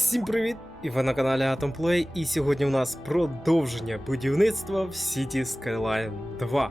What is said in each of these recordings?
Всім привіт! І ви на каналі AtomPlay, і сьогодні у нас продовження будівництва в City Skyline 2.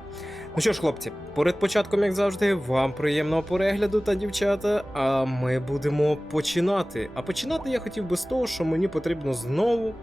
Ну що ж, хлопці, перед початком, як завжди, вам приємного перегляду та дівчата, а ми будемо починати. А починати я хотів би з того, що мені потрібно знову.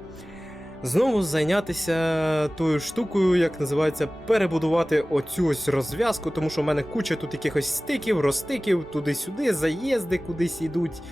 Знову зайнятися тою штукою, як називається, перебудувати оцю ось розв'язку, тому що в мене куча тут якихось стиків, розстиків, туди-сюди, заїзди кудись йдуть.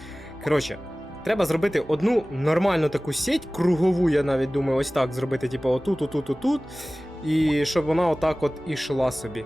Коротше, Треба зробити одну нормальну таку сеть, кругову, я навіть думаю, ось так зробити, типу, отут, отут, отут. І щоб вона отак от ішла собі.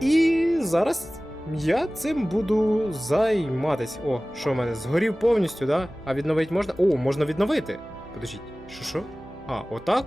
І зараз я цим буду займатися. О, що в мене? Згорів повністю, да? А відновити можна? О, можна відновити. Подождіть, що що? А, отак?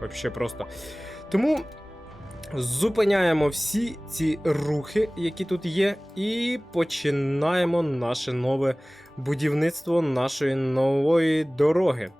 Вообще просто. Тому зупиняємо всі ці рухи, які тут є, і починаємо наше нове будівництво нашої нової дороги.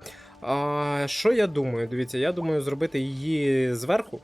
А, Що я думаю? Дивіться, я думаю зробити її зверху,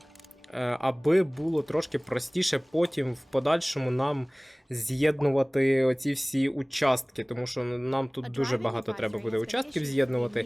е, аби було трошки простіше потім в подальшому нам з'єднувати оці всі участки, тому що нам тут дуже багато треба буде участків з'єднувати.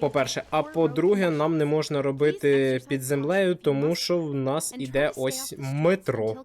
По-перше, а по-друге, нам не можна робити під землею, тому що в нас іде ось метро.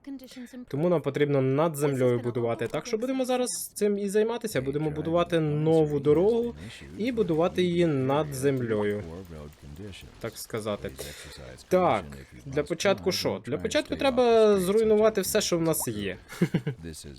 Тому нам потрібно над землею будувати. Так що будемо зараз цим і займатися. Будемо будувати нову дорогу і будувати її над землею, так сказати. Так, для початку що? Для початку треба зруйнувати все, що в нас є,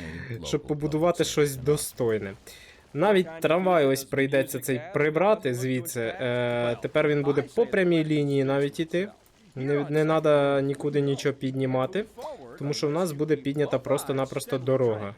щоб побудувати щось достойне. Навіть трамвай ось прийдеться цей прибрати звідси. Е, тепер він буде по прямій лінії навіть іти. Не, не треба нікуди нічого піднімати, тому що в нас буде піднята просто-напросто дорога.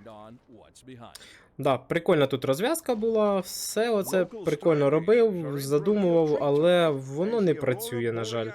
Да, прикольна тут розв'язка була, все оце прикольно робив, задумував, але воно не працює, на жаль.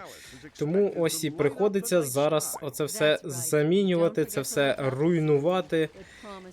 Тому ось і приходиться зараз оце все замінювати, це все руйнувати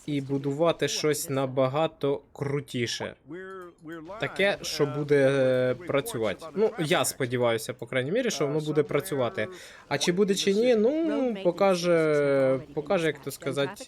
і будувати щось набагато крутіше. Таке, що буде працювати. Ну, я сподіваюся, по крайній мірі, що воно буде працювати. А чи буде чи ні, ну покаже, покаже, як то сказати.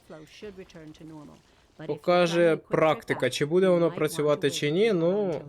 Покаже практика, чи буде воно працювати чи ні. Ну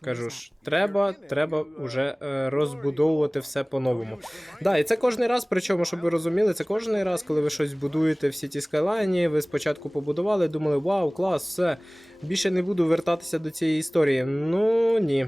кажу ж, треба, треба вже е, розбудовувати все по-новому. Да, і це кожний раз, причому, щоб ви розуміли, це кожний раз, коли ви щось будуєте в Сіті Скайлайні, ви спочатку побудували, думали, вау, клас, все. Більше не буду вертатися до цієї історії. Ну ні.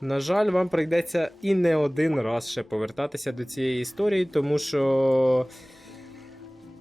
На жаль, вам прийдеться і не один раз ще повертатися до цієї історії, тому що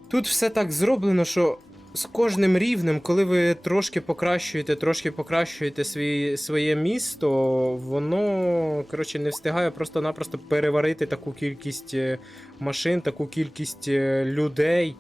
тут все так зроблено, що з кожним рівнем, коли ви трошки покращуєте, трошки покращуєте свій, своє місто, воно коротше, не встигає просто-напросто переварити таку кількість е, машин, таку кількість е, людей.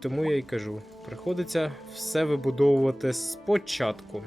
Тому я й кажу, приходиться все вибудовувати спочатку.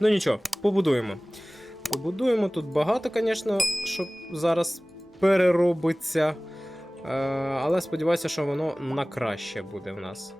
Ну нічого, побудуємо. Побудуємо тут багато, звісно, щоб зараз переробиться. Е, але сподіваюся, що воно на краще буде в нас.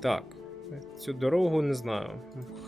Так, цю дорогу не знаю.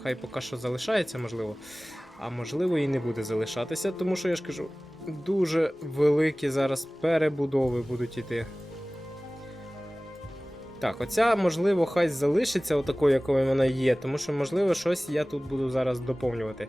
Хай поки що залишається, можливо. А можливо і не буде залишатися, тому що я ж кажу, дуже великі зараз перебудови будуть іти. Так, оця, можливо, хай залишиться отакою, якою вона є, тому що, можливо, щось я тут буду зараз доповнювати.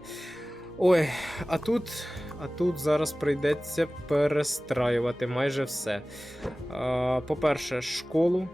Ой, а тут а тут зараз прийдеться перестраювати майже все. По-перше, школу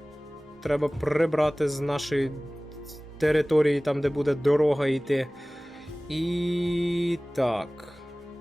треба прибрати з нашої території, там, де буде дорога йти. І так.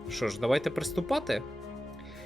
Що ж, давайте приступати.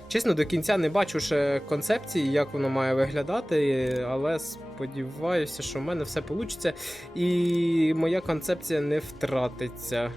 Чесно, до кінця не бачу ще концепції, як воно має виглядати, але сподіваюся, що в мене все вийде. І моя концепція не втратиться.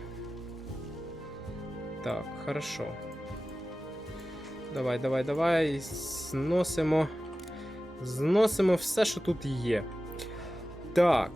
Так, хорошо. Давай, давай, давай. Зносимо. Зносимо все, що тут є. Так.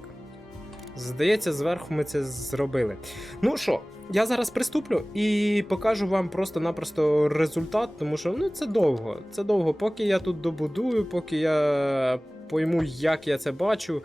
Здається, зверху ми це зробили. Ну що, я зараз приступлю і покажу вам просто-напросто результат, тому що ну, це довго. Це довго. Поки я тут добудую, поки я пойму, як я це бачу.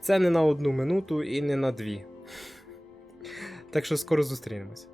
Це не на одну минуту і не на дві. Так що скоро зустрінемось.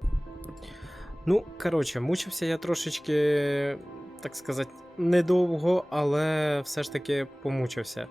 Ну, коротше, мучився я трошечки так сказати, недовго, але все ж таки помучився.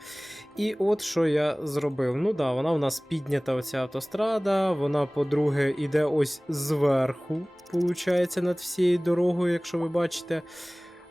І от що я зробив. Ну да, вона у нас піднята оця автострада, вона, по-друге, іде ось зверху, виходить, над всією дорогою, якщо ви бачите.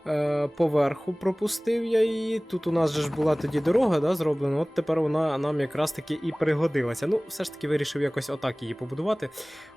Е, поверху пропустив я її. Тут у нас же ж була тоді дорога да, зроблена, от тепер вона нам якраз таки і пригодилася. Ну, все ж таки вирішив якось отак її побудувати.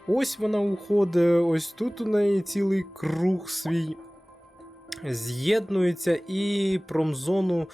Ось вона уходить, ось тут у неї цілий круг свій з'єднується, і промзону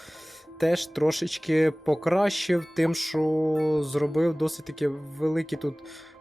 теж трошечки покращив, тим, що зробив досить таки великий тут.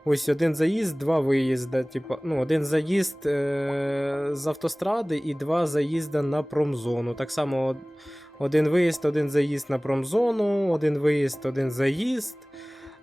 Ось один заїзд, два виїзди. Типу, ну, один заїзд е- з автостради і два заїзди на промзону. Так само один виїзд, один заїзд на промзону, один виїзд, один заїзд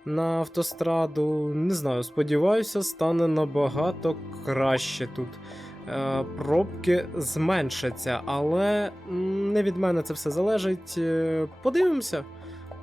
на автостраду. Не знаю, сподіваюся, стане набагато краще тут. Е, Пробки зменшаться, але не від мене це все залежить. Е, Подивимося.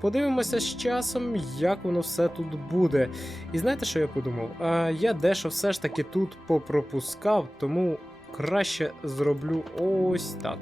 Подивимося з часом, як воно все тут буде. І знаєте, що я подумав? А, я дещо все ж таки тут попропускав, тому краще зроблю ось так.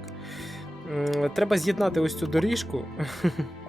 Треба з'єднати ось цю доріжку.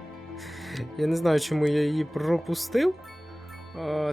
Я не знаю, чому я її пропустив.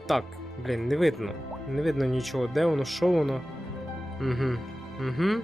Так, блін, не видно. Не видно нічого. Де воно, що воно? Угу. Угу.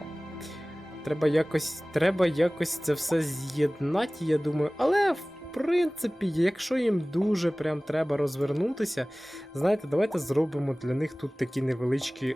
Треба якось, треба якось це все з'єднати, я думаю. Але принципі, якщо їм дуже прям треба розвернутися, знаєте, давайте зробимо для них тут такі невеличкі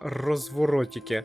розворотики.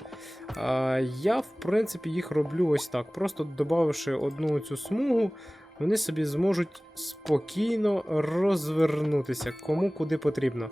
А, я, в принципі, їх роблю ось так. Просто додавши одну цю смугу, вони собі зможуть спокійно розвернутися, кому куди потрібно.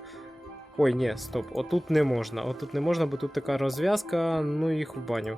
Ой, ні, стоп, отут не можна. Отут не можна, бо тут така розв'язка, ну їх в баню.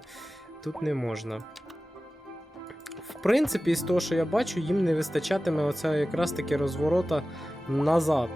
Тут не можна. В принципі, з того, що я бачу, їм не вистачатиме оця якраз таки розворота назад.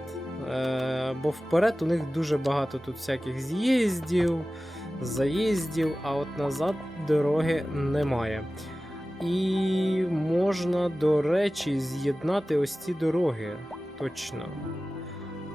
Е, бо вперед у них дуже багато тут всяких з'їздів, заїздів, а от назад дороги немає. І можна, до речі, з'єднати ось ці дороги. Точно.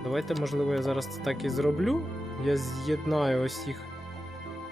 Давайте, можливо, я зараз це так і зроблю. Я з'єднаю ось їх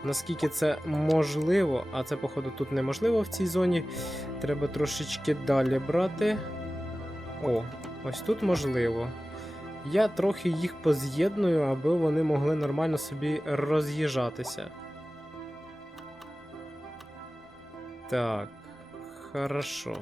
наскільки це можливо, а це, походу, тут неможливо в цій зоні. Треба трошечки далі брати. О, ось тут можливо. Я трохи їх поз'єдную, аби вони могли нормально собі роз'їжджатися. Так, хорошо.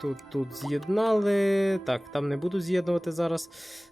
Тут тут з'єднали. Так, там не буду з'єднувати зараз,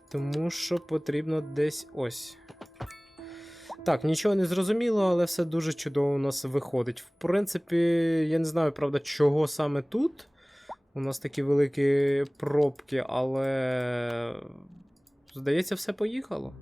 тому що потрібно десь ось. Так, нічого не зрозуміло, але все дуже чудово у нас виходить. В принципі, я не знаю, правда, чого саме тут. У нас такі великі пробки, але. Здається, все поїхало.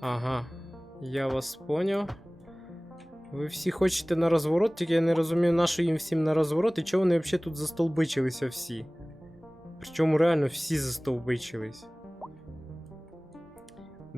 Ага, я вас поняв. Ви всі хочете на розворот, тільки я не розумію, на що їм всім на розворот і чого вони взагалі тут застолбичилися всі. Причому реально всі застовбичились.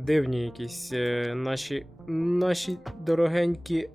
Дивні якісь е, наші наші дорогенькі.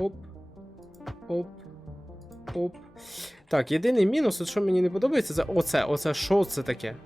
Оп. Оп. Оп. Так, єдиний мінус, от що мені не подобається, це оце, оце, що це таке?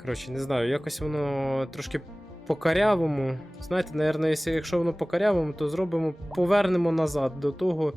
Коротше, не знаю, якось воно трошки по карявому. Знаєте, наверное, якщо, воно по карявому, то зробимо, повернемо назад до того,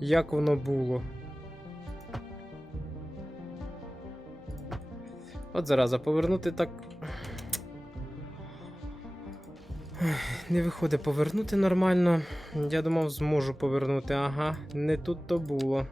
як воно було. От зараза, повернути так. Не виходить повернути нормально. Я думав, зможу повернути. Ага, не тут то було.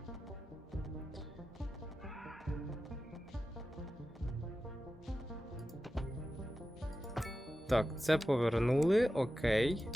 Так, це повернули, окей.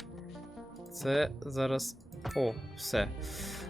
Це зараз. О, все.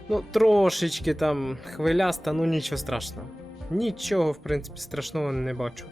Ну, трошечки там хвиляста, ну нічого страшного. Нічого, в принципі, страшного не бачу.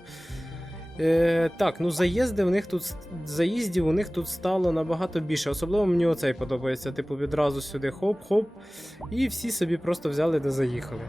Е, Так, ну заїзди в них тут заїздів у них тут стало набагато більше. Особливо мені оцей подобається. Типу, відразу сюди хоп-хоп. І всі собі просто взяли да заїхали.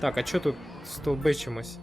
Так, а що тут стовбичимось?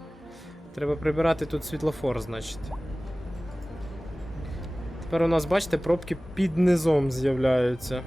Треба прибирати тут світлофор, значить. Тепер у нас, бачите, пробки під низом з'являються.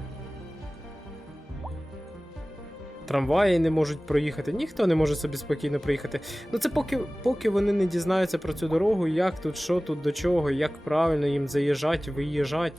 Трамваї не можуть проїхати, ніхто не може собі спокійно проїхати. Ну це поки поки вони не дізнаються про цю дорогу, як тут, що тут, до чого, як правильно їм заїжджати, виїжджати.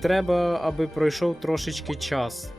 треба, аби пройшов трошечки час.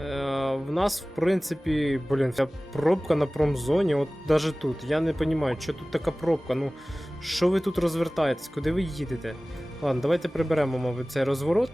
Е, в нас, в принципі, блін, ця пробка на промзоні, от навіть тут. Я не розумію, що тут така пробка. Ну, що ви тут розвертаєтесь? Куди ви їдете? Ладно, давайте приберемо, мабуть, цей розворот.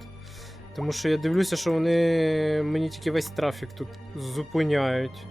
Тому що я дивлюся, що вони мені тільки весь трафік тут зупиняють.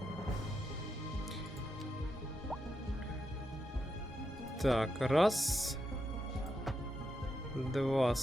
Так, раз. Два.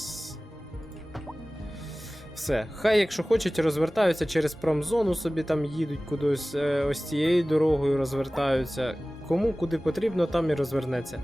Все. Хай, якщо хочуть, розвертаються через промзону, собі там їдуть кудись е, ось цією дорогою розвертаються. Кому куди потрібно, там і розвернеться.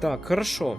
Так, хорошо.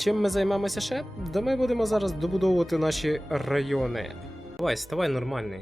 Чим ми займемося ще? Да ми будемо зараз добудовувати наші райони. Давай, ставай нормальний.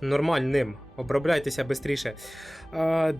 Нормальним. Обробляйтеся швидше.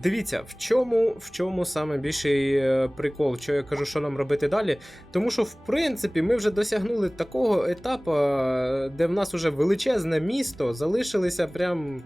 Дивіться, в чому, в чому саме більший е, прикол, що я кажу, що нам робити далі. Тому що, в принципі, ми вже досягнули такого етапу, е, де в нас уже величезне місто, залишилися прям.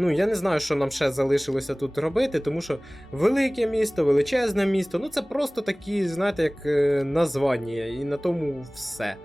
Ну, я не знаю, що нам ще залишилося тут робити, тому що велике місто, величезне місто, ну це просто такі, знаєте, як е, названня, і на тому все.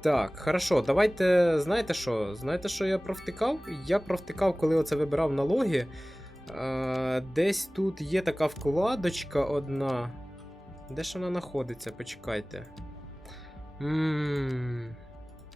Так, хорошо, давайте. Знаєте що? Знаєте, що я провтикав? Я провтикав, коли оце вибирав налоги. Е, десь тут є така вкладочка одна. Де ж вона знаходиться? Почекайте. Ммм.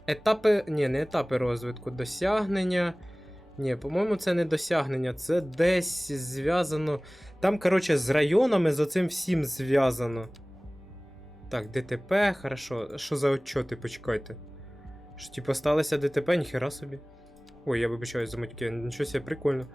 Етапи. Ні, не етапи розвитку. Досягнення. Ні, по-моєму, це не досягнення, це десь зв'язано. Там, коротше, з районами з оцим всім зв'язано. Так, ДТП, хорошо. Що за отчоти, почекайте. Що, типу, сталося ДТП, ніхера собі. Ой, я вибачаюсь за матьки, нічого себе прикольно.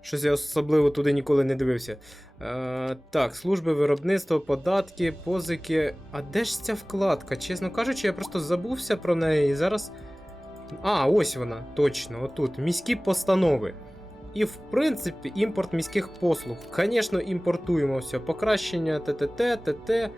Щось я особливо туди ніколи не дивився. Е, так, служби виробництва, податки, позики. А де ж ця вкладка? Чесно кажучи, я просто забувся про неї і зараз. А, ось вона, точно, отут. Міські постанови. І, в принципі, імпорт міських послуг. Звісно, імпортуємо все. Покращення ТТТ, ТТ,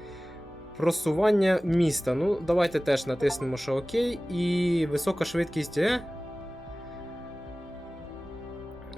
просування міста. Ну, давайте теж натиснемо, що окей. І висока швидкість. Е?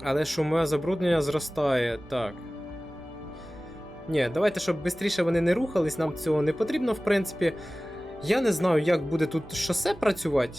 Але шумове забруднення зростає. Так. Ні, давайте, щоб швидше вони не рухались, нам цього не потрібно, в принципі. Я не знаю, як буде тут шосе працювати.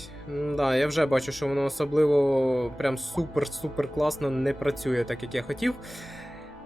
Да, я вже бачу, що воно особливо прям супер-супер класно не працює, так як я хотів.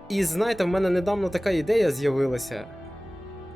І знаєте, в мене недавно така ідея з'явилася.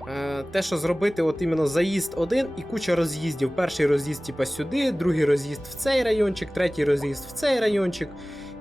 Е, те, що зробити от іменно заїзд один і куча роз'їздів. Перший роз'їзд, типа, сюди, другий роз'їзд в цей райончик, третій роз'їзд в цей райончик,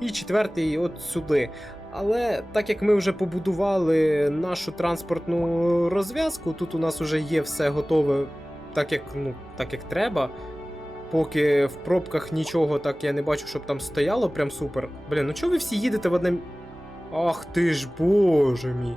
і четвертий от сюди. Але так як ми вже побудували нашу транспортну розв'язку, тут у нас вже є все готове так, як, ну, так, як треба. Поки в пробках нічого так я не бачу, щоб там стояло прям супер. Блін, ну чого ви всі їдете в одному. Ах ти ж боже мій.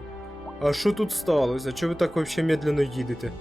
А що тут сталося? Чого ви так взагалі медленно їдете?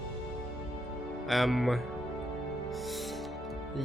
Ем.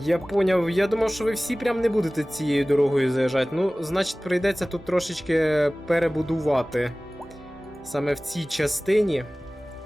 Я поняв, я думав, що ви всі прям не будете цією дорогою заїжджати. Ну, значить, прийдеться тут трошечки перебудувати. Саме в цій частині.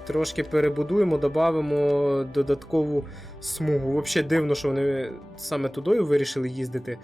Трошки перебудуємо, додамо додаткову смугу. Взагалі дивно, що вони саме тудою вирішили їздити.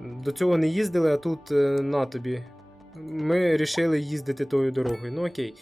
До цього не їздили, а тут е, на тобі. Ми вирішили їздити тою дорогою. Ну окей.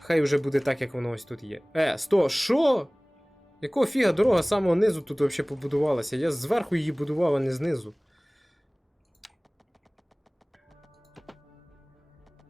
Хай вже буде так, як воно ось тут є. Е, сто, що? Якого фіга дорога з самого низу тут взагалі побудувалася? Я зверху її будував, а не знизу.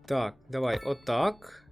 Так, давай, отак.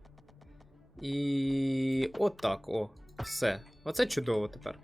І отак, о, все. Оце чудово тепер.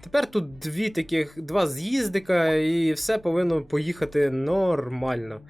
Тепер тут дві таких, два з'їздика, і все повинно поїхати нормально.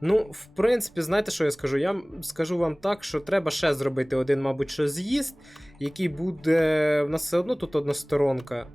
Ну, в принципі, знаєте, що я скажу? Я скажу вам так, що треба ще зробити один, мабуть, що з'їзд, який буде. В нас все одно тут одна сторонка.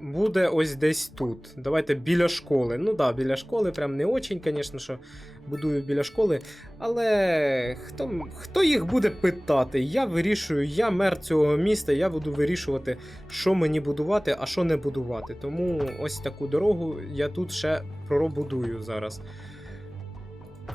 Буде ось десь тут. Давайте біля школи. Ну да, біля школи, прям не очень, звісно, що будую біля школи. Але хто, хто їх буде питати? Я вирішую, я мер цього міста, я буду вирішувати, що мені будувати, а що не будувати. Тому ось таку дорогу я тут ще пробудую зараз.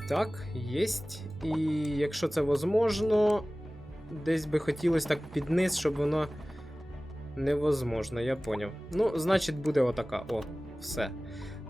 Так, єсть. І якщо це возможно, десь би хотілося так під низ, щоб воно. Невозможно, я поняв. Ну, значить, буде отака. О, все.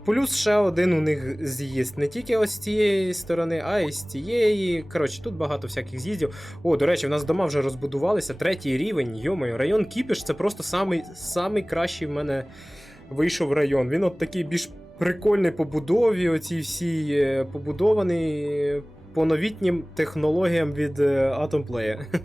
Плюс ще один у них з'їзд. Не тільки ось з цієї сторони, а й з цієї. Коротше, тут багато всяких з'їздів. О, до речі, в нас дома вже розбудувалися. Третій рівень. Йомаю, район Кіпіш це просто самий, самий кращий в мене вийшов район. Він от такий більш прикольний по будові, оці всі е, побудований по новітнім технологіям від е, Atomplay.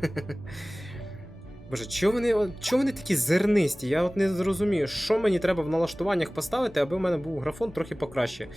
Боже, чого вони, чого вони такі зернисті? Я от не зрозумію, що мені треба в налаштуваннях поставити, аби в мене був графон трохи покраще.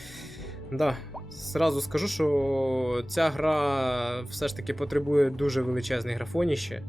Да, зразу скажу, що ця гра все ж таки потребує дуже величезний графоніще,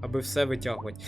аби все витягувати.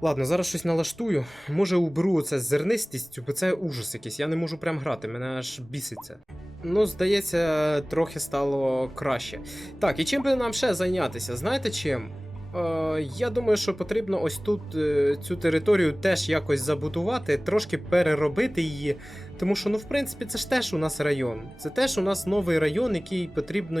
Ладно, зараз щось налаштую. Може уберу це зернистістю, бо це ужас якийсь. Я не можу прям грати, мене аж біситься. Ну, здається, трохи стало краще. Так, і чим би нам ще зайнятися? Знаєте чим? Е, я думаю, що потрібно ось тут е, цю територію теж якось забудувати, трошки переробити її. Тому що, ну, в принципі, це ж теж у нас район. Це теж у нас новий район, який потрібно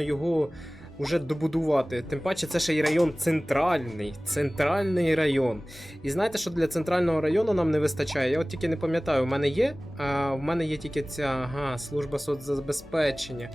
його вже добудувати. Тим паче, це ще й район центральний. Центральний район. І знаєте, що для центрального району нам не вистачає? Я от тільки не пам'ятаю, в мене є. А в мене є тільки ця ага, служба соцзабезпечення.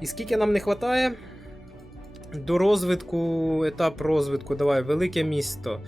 І скільки нам не вистачає? До розвитку, етап розвитку, давай, велике місто.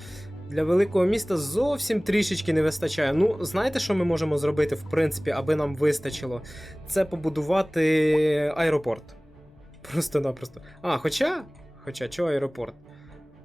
Для великого міста зовсім трішечки не вистачає. Ну, знаєте, що ми можемо зробити, в принципі, аби нам вистачило? Це побудувати аеропорт. Просто-напросто. А, хоча. Хоча, чого аеропорт?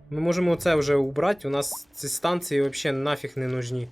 Ми можемо це вже убрати, у нас ці станції взагалі нафіг не нужні.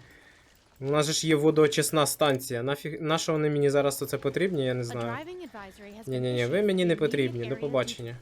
У нас же ж є водоочисна станція. Нафіг, на що вони мені зараз це потрібні, я не знаю. Ні-ні-ні, ви мені не потрібні. До побачення.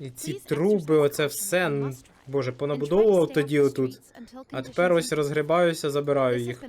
І ці труби, оце все. Боже, понабудовував тоді отут. А тепер ось розгрібаюся, забираю їх.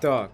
Так.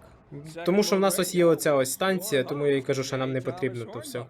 Тому що в нас ось є оця ось станція, тому я і кажу, що нам не потрібно то все.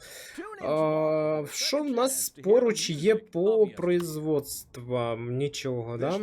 А, що в нас поруч є по производствам? Нічого, да?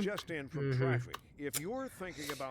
Мгм.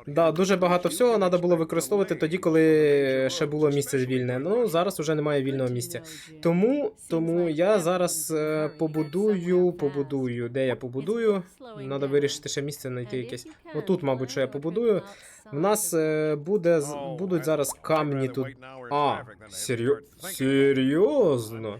Да, дуже багато всього треба було використовувати тоді, коли ще було місце вільне. Ну зараз вже немає вільного місця. Тому, тому я зараз е, побудую, побудую. Де я побудую? Треба вирішити ще місце знайти якесь. Отут, мабуть, що я побудую. В нас е, буде з- будуть зараз камні тут. А, серйо... серйозно?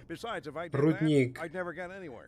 Руднік.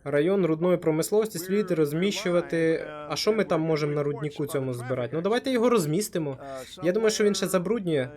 Район рудної промисловості слід розміщувати. А що ми там можемо на рудніку цьому збирати? Ну давайте його розмістимо. Я думаю, що він ще забруднює.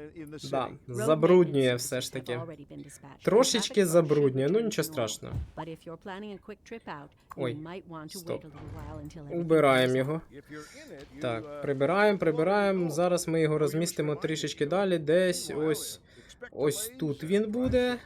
Да, забруднює все ж таки. Трошечки забруднює, ну нічого страшного. Ой, стоп. Убираємо його. Так, прибираємо, прибираємо. Зараз ми його розмістимо трішечки далі. Десь ось ось тут він буде.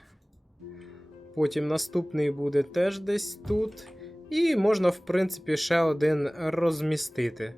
Потім наступний буде теж десь тут. І можна, в принципі, ще один розмістити.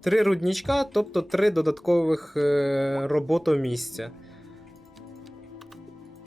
Три руднічка, тобто три додаткових е, роботомісця.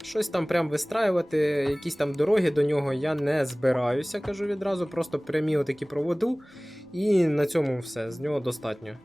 Щось там прям вистраювати, якісь там дороги до нього я не збираюся, кажу відразу. Просто прямі отакі проводу. І на цьому все, з нього достатньо.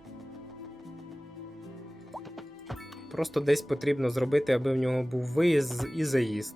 Просто десь потрібно зробити, аби в нього був виїзд і заїзд.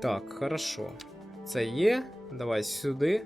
Так, хорошо. Це є. Давай сюди.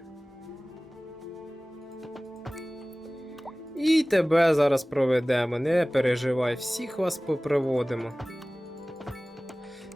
І тебе зараз проведемо. Не переживай, всіх вас попроводимо.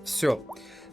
Все.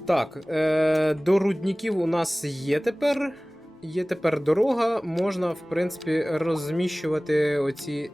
Так, е, до рудників у нас є тепер. Є тепер дорога, можна, в принципі, розміщувати оці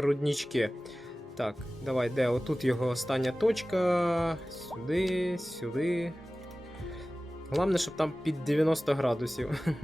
руднички. Так, давай, де? Отут його остання точка. Сюди, сюди. Головне, щоб там під 90 градусів.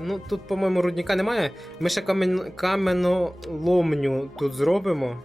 Ну, тут, по-моєму, рудника немає. Ми ще камен... каменоломню тут зробимо.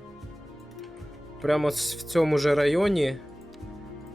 Прямо в цьому же районі.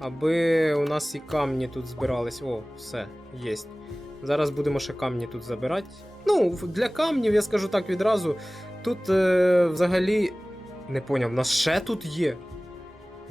Аби у нас і камні тут збирались. О, все, єсть. Зараз будемо ще камні тут забирати. Ну, для камнів, я скажу так відразу. Тут е, взагалі. Не поняв, у нас ще тут є.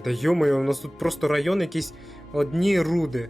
Да йомаю, у нас тут просто район якийсь одні руди.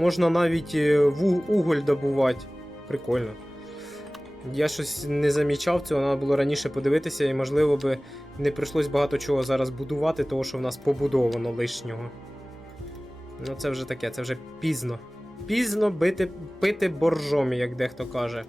Можна навіть е, ву- уголь добувати. Прикольно. Я щось не замічав цього, треба було раніше подивитися, і можливо би не прийшлось багато чого зараз будувати, того що в нас побудовано лишнього. Ну це вже таке, це вже пізно. Пізно бити, пити боржомі, як дехто каже.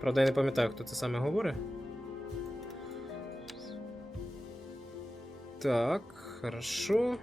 Правда, я не пам'ятаю, хто це саме говорить. Так, хорошо.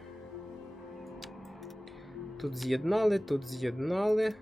Тут з'єднали, тут з'єднали.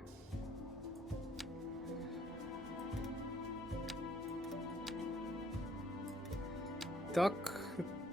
Так,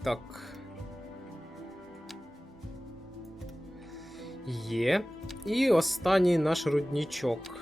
так. Є. І останній наш руднічок.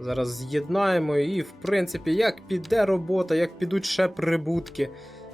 Зараз з'єднаємо і, в принципі, як піде робота, як підуть ще прибутки.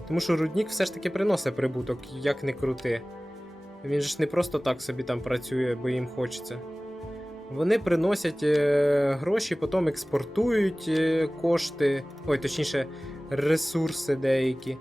Тому що руднік все ж таки приносить прибуток, як не крути. Він ж не просто так собі там працює, бо їм хочеться. Вони приносять е, гроші, потім експортують е, кошти, ой, точніше, ресурси деякі.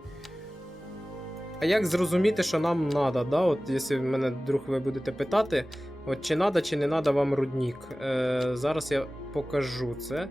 А як зрозуміти, що нам треба, да? От якщо мене вдруг ви будете питати, от чи треба, чи не треба вам руднік. Е, зараз я покажу це.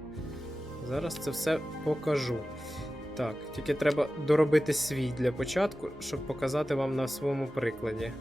Зараз це все покажу. Так, тільки треба доробити свій для початку, щоб показати вам на своєму прикладі.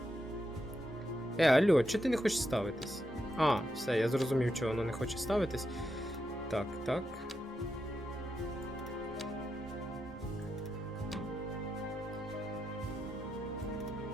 Е, алло, чи ти не хочеш ставитись? А, все, я зрозумів, чого воно не хоче ставитись. Так, так.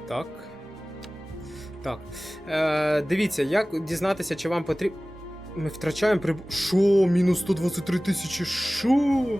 Так. Так. Е, дивіться, як дізнатися, чи вам потрібно. Ми втрачаємо приб... Шо? Мінус 123 тисячі. Шо?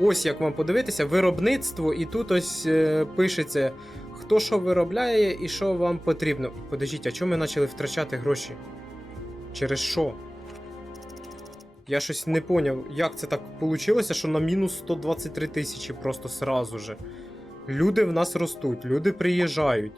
Ось як вам подивитися, виробництво, і тут ось е, пишеться, хто що виробляє і що вам потрібно. Подождіть, а чому ми почали втрачати гроші? Через що? Я щось не поняв, як це так вийшло, що на мінус 123 тисячі просто сразу же. Люди в нас ростуть, люди приїжджають.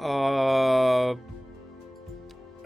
А...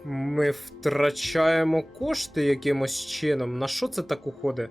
Ми втрачаємо кошти якимось чином. На що це так уходить?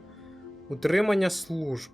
Утримання служб.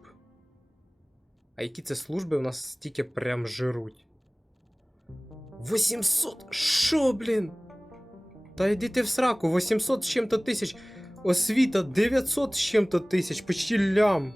А які це служби у нас стільки прям жируть? 800! Що, блін? Та йди ти в сраку, 800 з чим-то тисяч. Освіта 900 з чим-то тисяч, почти лям.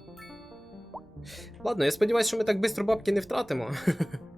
Ладно, я сподіваюся, що ми так швидко бабки не втратимо.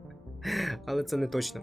Але це не точно.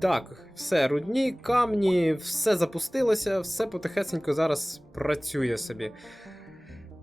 Так, все, рудні, камні, все запустилося, все потихесенько зараз працює собі.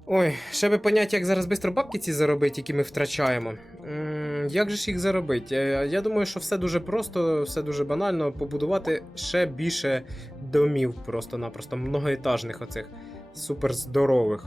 Ой, ще би поняти, як зараз швидко бабки ці заробити, які ми втрачаємо. М, як же ж їх заробити? Е, Я думаю, що все дуже просто, все дуже банально. Побудувати ще більше домів, просто-напросто многоетажних оцих супер здорових.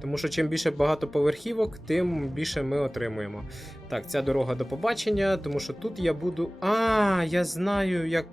Тому що чим більше багатоповерхівок, тим більше ми отримуємо. Так, ця дорога до побачення, тому що тут я буду. А, я знаю, як.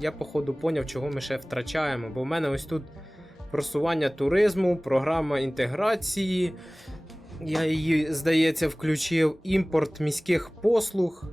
Я, походу, поняв, чого ми ще втрачаємо. Бо в мене ось тут просування туризму, програма інтеграції. Я її, здається, включив імпорт міських послуг.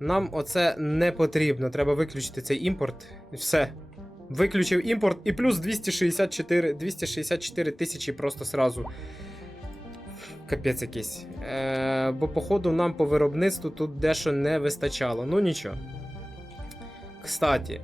Нам оце не потрібно. Треба виключити цей імпорт. І все. Виключив імпорт і плюс 264 264 тисячі просто сразу. Капець якийсь. Е, бо, походу, нам по виробництву тут дещо не вистачало. Ну нічого. Кстаті.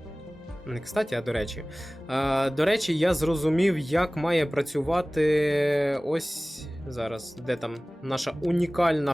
Не кстаті, а до речі. Е, до речі, я зрозумів, як має працювати ось. Зараз, де там наша унікальна.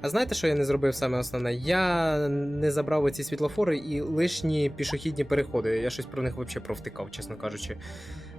А знаєте, що я не зробив саме основне? Я не забрав оці світлофори і лишні пішохідні переходи. Я щось про них взагалі провтикав, чесно кажучи.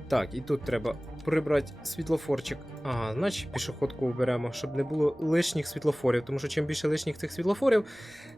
Так, і тут треба прибрати світлофорчик. Ага, значить пішоходку оберемо, щоб не було лишніх світлофорів. Тому що чим більше лишніх цих світлофорів,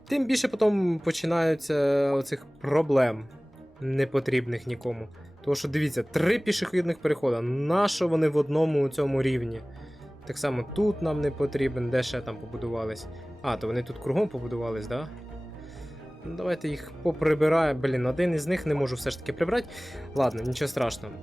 тим більше потім починаються оцих проблем непотрібних нікому. Тому що дивіться, три пішохідних переходи. Нащо вони в одному цьому рівні? Так само тут нам не потрібен, де ще там побудувались. А, то вони тут кругом побудувались, да? Ну, давайте їх поприбираємо. Блін, один із них не можу все ж таки прибрати. Ладно, нічого страшного.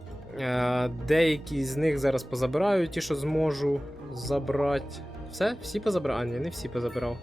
Е, деякі з них зараз позабираю, ті, що зможу забрати. Все? Всі позабрав? А, ні, не всі позабирав.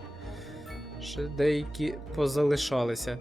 Ще деякі позалишалися.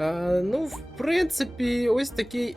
Е, ну, в принципі, ось такий.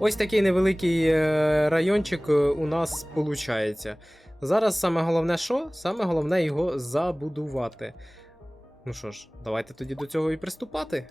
Ось такий невеликий е, райончик е, у нас виходить. Зараз саме головне що? Саме головне його забудувати. Ну що ж, давайте тоді до цього і приступати.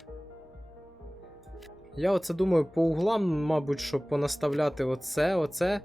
Я оце думаю, по углам, мабуть, щоб понаставляти оце, оце.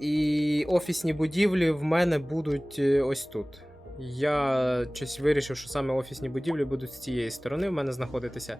І офісні будівлі в мене будуть е, ось тут. Я щось вирішив, що саме офісні будівлі будуть з цієї сторони в мене знаходитися.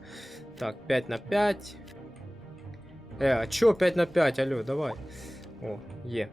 Так, 5 на 5. Е, а чо 5 на 5, алло, давай. О, є.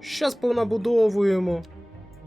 Щас понабудовуємо.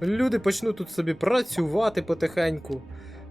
Люди почнуть тут собі працювати потихеньку.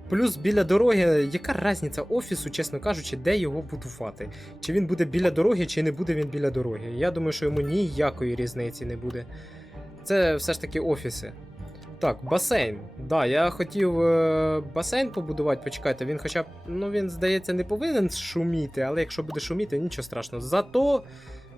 Плюс біля дороги, яка різниця офісу, чесно кажучи, де його будувати? Чи він буде біля дороги, чи не буде він біля дороги? Я думаю, що йому ніякої різниці не буде. Це все ж таки офіси. Так, басейн. Да, я хотів е, басейн побудувати, почекайте, він хоча б, ну він, здається, не повинен шуміти, але якщо буде шуміти, нічого страшного. Зато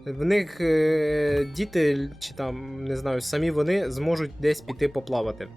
в них е, діти, чи там, не знаю, самі вони зможуть десь піти поплавати.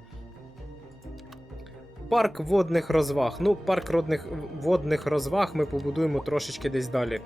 Парк водних розваг. Ну, парк родних, водних розваг ми побудуємо трошечки десь далі.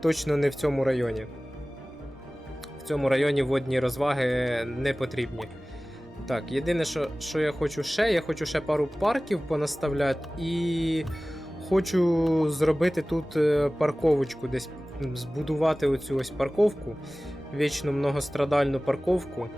Точно не в цьому районі. В цьому районі водні розваги не потрібні. Так, єдине, що, що я хочу ще, я хочу ще пару парків понаставляти і хочу зробити тут е, парковочку, десь збудувати оцю ось парковку, вічно многострадальну парковку.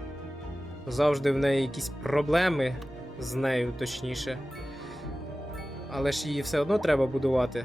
Завжди в неї якісь проблеми з нею, точніше. Але ж її все одно треба будувати.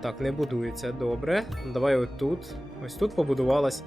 Так, не будується, добре. Давай отут. Ось тут побудувалась.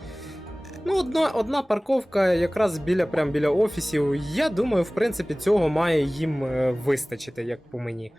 Ну, одна, одна парковка якраз біля, прям біля офісів. Я думаю, в принципі, цього має їм е, вистачити, як по мені.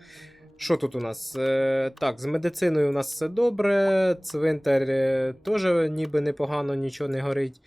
Що тут у нас? Е, так, з медициною у нас все добре. Цвинтар е, теж ніби непогано, нічого не горить.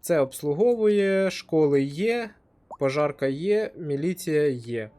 Це обслуговує, школи є, пожарка є, міліція є.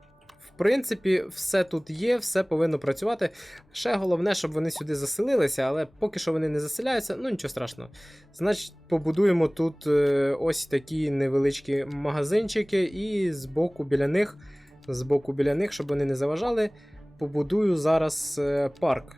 В принципі, все тут є, все повинно працювати. Ще головне, щоб вони сюди заселилися, але поки що вони не заселяються, ну нічого страшного. Значить, побудуємо тут е, ось такі невеличкі магазинчики, і збоку біля них, збоку біля них, щоб вони не заважали, побудую зараз е, парк.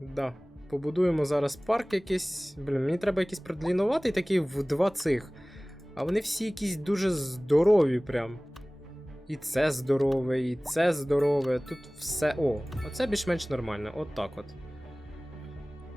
Да, побудуємо зараз парк якийсь. Блін, мені треба якийсь продлінуватий такий в два цих. А вони всі якісь дуже здорові прям. І це здорове, і це здорове. Тут все. О, оце більш-менш нормально. От так от.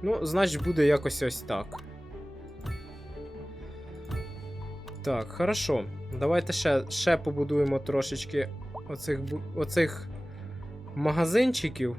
Ну, значить, буде якось ось так. Так, хорошо. Давайте ще, ще побудуємо трошечки оцих, оцих магазинчиків.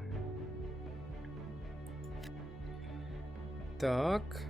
Так.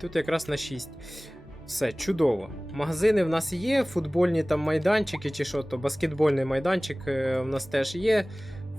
Тут якраз на 6. Все, чудово. Магазини в нас є, футбольні там майданчики чи що, то баскетбольний майданчик е, в нас теж є.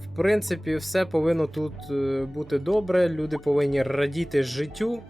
В принципі, все повинно тут е, бути добре. Люди повинні радіти життю.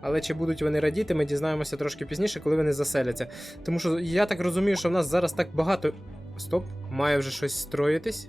Але чи будуть вони радіти, ми дізнаємося трошки пізніше, коли вони заселяться. Тому що я так розумію, що в нас зараз так багато. Стоп, має вже щось строїтись.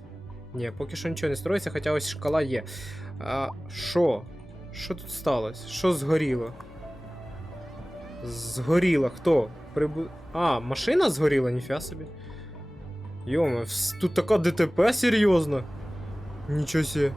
Ні, поки що нічого не строїться, хоча ось шкала є. А що? Що тут сталося? Що згоріло? Згоріла хто? Прибу... А, машина згоріла, ніфіга собі. Йома, тут така ДТП серйозна. Нічого сі.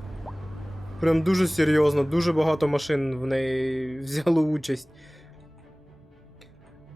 Прям дуже серйозно, дуже багато машин в неї взяло участь.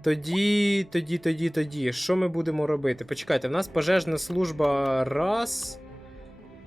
Тоді, тоді, тоді, тоді. Що ми будемо робити? Почекайте, в нас пожежна служба. Раз.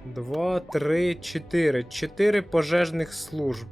Два, три, чотири. Чотири пожежних служб.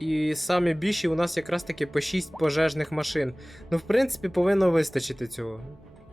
І самі більші у нас якраз таки по 6 пожежних машин. Ну, в принципі, повинно вистачити цього.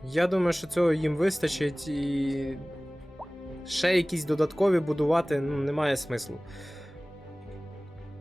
Я думаю, що цього їм вистачить і. Ще якісь додаткові будувати ну, немає смислу.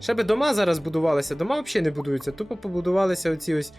Ще би дома зараз будувалися, дома взагалі не будуються. Тупо побудувалися оці ось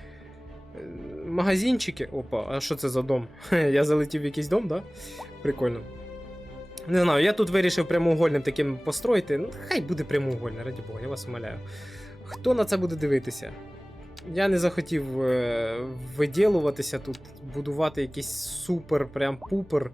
е, магазинчики. Опа, а що це за дом? Я залетів в якийсь дом, да? Прикольно. Не знаю, я тут вирішив прямоугольним таким построїти. Ну, хай буде прямоугольне, раді Бога, я вас умоляю. Хто на це буде дивитися? Я не захотів е, виділуватися тут, будувати якийсь супер, прям пупер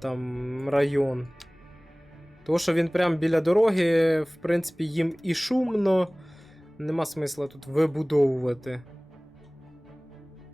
там район. Тому що він прям біля дороги, в принципі, їм і шумно. Нема смисла тут вибудовувати.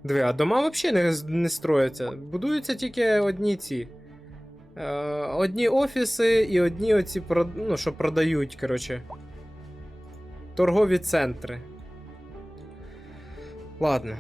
Диви, а дома взагалі не, не строяться. Будуються тільки одні ці. Е, одні офіси і одні оці, ну, що продають, коротше. Торгові центри. Ладно.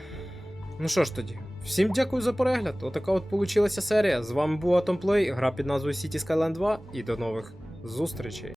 Ну що ж тоді, всім дякую за перегляд. Отака от получилася серія. З вами був Atomplay, гра під назвою City Skyline 2 і до нових зустрічей.